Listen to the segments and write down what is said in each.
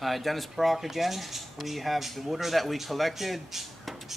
Hi, Dennis Brock again. We have the water that we collected.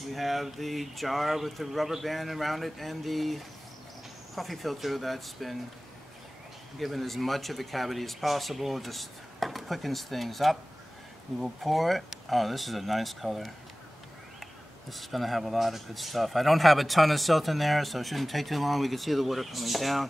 We have the jar with the rubber band around it and the coffee filter that's been given as much of a cavity as possible. Just quickens things up. We will pour it. Oh, this is a nice color. This is going to have a lot of good stuff. I don't have a ton of silt in there, so it shouldn't take too long. We can see the water coming down.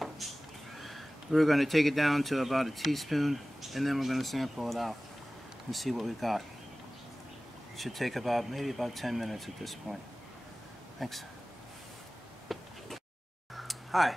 We're going to take it down to about a teaspoon, and then we're going to sample it out and see what we've got. It should take about, maybe about 10 minutes at this point. Thanks. Hi.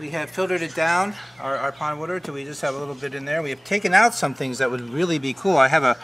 We have filtered it down, our, our pond water, till we just have a little bit in there. We have taken out some things that would really be cool. I have a,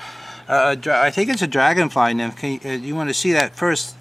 a, a I think it's a dragonfly nymph. You, uh, you, want to see that first,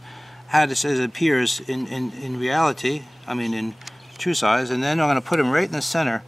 how this appears in, in, in reality, I mean in true size, and then I'm going to put him right in the center,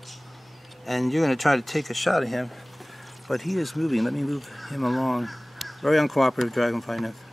and you're going to try to take a shot of him but he is moving. Let me move him along. Very uncooperative dragonfly nymph.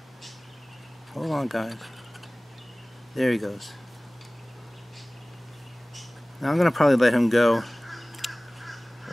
Hold on, guys. There he goes. Now I'm going to probably let him go.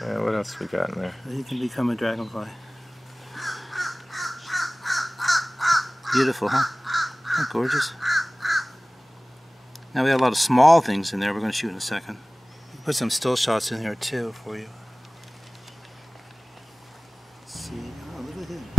Yeah, what else we got in there? he can become a dragonfly. Beautiful, huh? gorgeous? Now we have a lot of small things in there we're going to shoot in a second. Put some still shots in here too for you.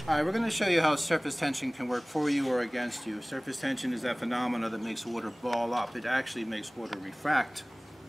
Alright, we're going to show you how surface tension can work for you or against you. Surface tension is that phenomena that makes water ball up. It actually makes water refract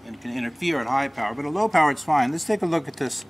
and can interfere at high power, but at low power it's fine. Let's take a look at this,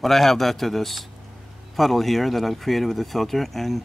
what I have left of this puddle here that I've created with the filter and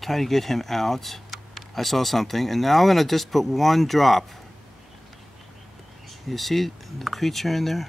try to get him out. I saw something, and now I'm going to just put one drop. You see the creature in there?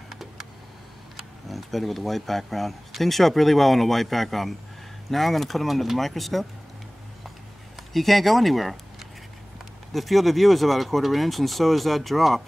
Uh, it's better with a white background. Things show up really well on a white background. Now I'm going to put him under the microscope. He can't go anywhere. The field of view is about a quarter of an inch and so is that drop.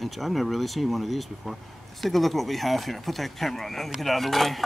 I've never really seen one of these before. Let's take a look at what we have here. Put that camera on. Let me get out of the way.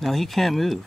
Now he can't move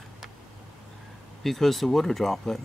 because the water droplet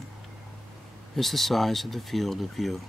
is the size of the field of view.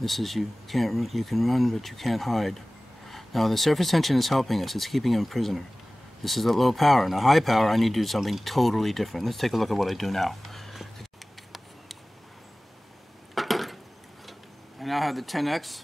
This is you can't you can run but you can't hide. Now the surface tension is helping us. It's keeping him prisoner. This is at low power. Now high power I need to do something totally different. Let's take a look at what I do now. I now have the 10x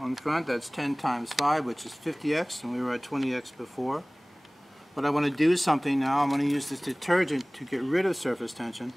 on the front. That's 10 times 5 which is 50x and we were at 20x before. But I want to do something now. I'm going to use this detergent to get rid of surface tension.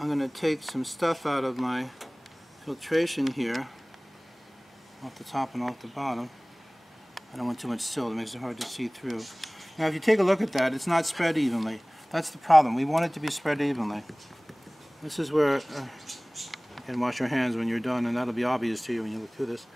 I'm going to take some stuff out of my filtration here off the top and off the bottom. I don't want too much silt, it makes it hard to see through. Now if you take a look at that, it's not spread evenly. That's the problem. We want it to be spread evenly. This is where uh, can wash your hands when you're done and that'll be obvious to you when you look through this.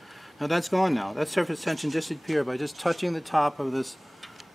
Now that's gone now. That surface tension disappeared by just touching the top of this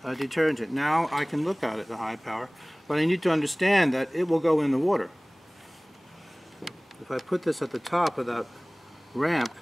uh, detergent. Now I can look at it at the high power, but I need to understand that it will go in the water if I put this at the top of that ramp,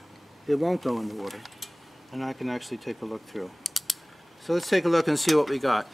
it won't go in the water. And I can actually take a look through. So let's take a look and see what we got.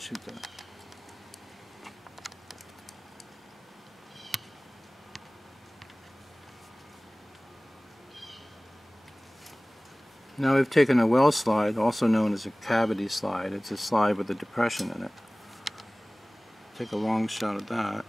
Shoot that. Now we've taken a well slide, also known as a cavity slide. It's a slide with a depression in it. Take a long shot of that.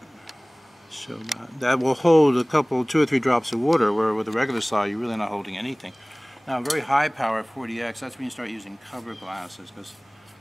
Show that. That will hold a couple, two or three drops of water, where with a regular slide you're really not holding anything. Now very high power 40x, that's when you start using cover glasses, because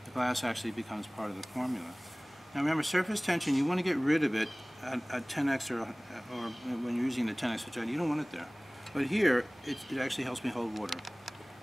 the glass actually becomes part of the formula. Now remember, surface tension, you want to get rid of it at, at 10x or, or when you're using the 10x, which you don't want it there. But here, it, it actually helps me hold water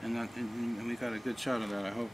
and, that, and, we got a good shot of that, I hope.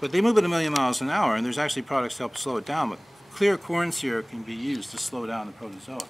But they move at a million miles an hour, and there's actually products to help slow it down. But clear corn syrup can be used to slow down the protozoa.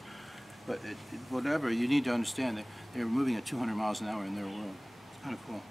But it, it, whatever, you need to understand that they're moving at 200 miles an hour in their world. It's kind of cool.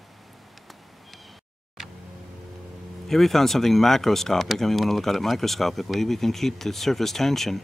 Here we found something macroscopic, and we want to look at it microscopically. We can keep the surface tension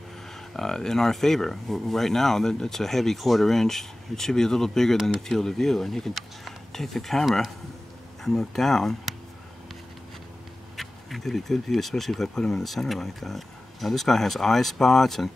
uh, in our favor. Right now, that's a heavy quarter inch. It should be a little bigger than the field of view, and you can take the camera and look down. and get a good view, especially if I put him in the center like that. Now this guy has eye spots, and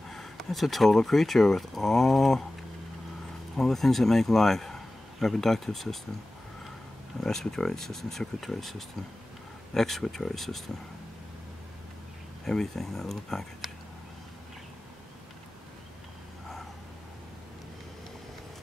that's a total creature with all all the things that make life: reproductive system, respiratory system, circulatory system, excretory system, everything. That little package.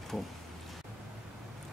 Cool.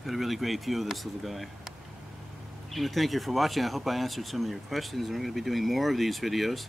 Got a really great view of this little guy. I want to thank you for watching. I hope I answered some of your questions. and We're going to be doing more of these videos.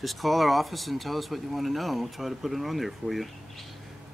Just call our office and tell us what you want to know. We'll try to put it on there for you.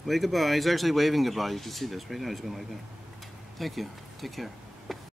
Wave goodbye. He's actually waving goodbye. You can see this right now. He's going like that. Thank you. Take care.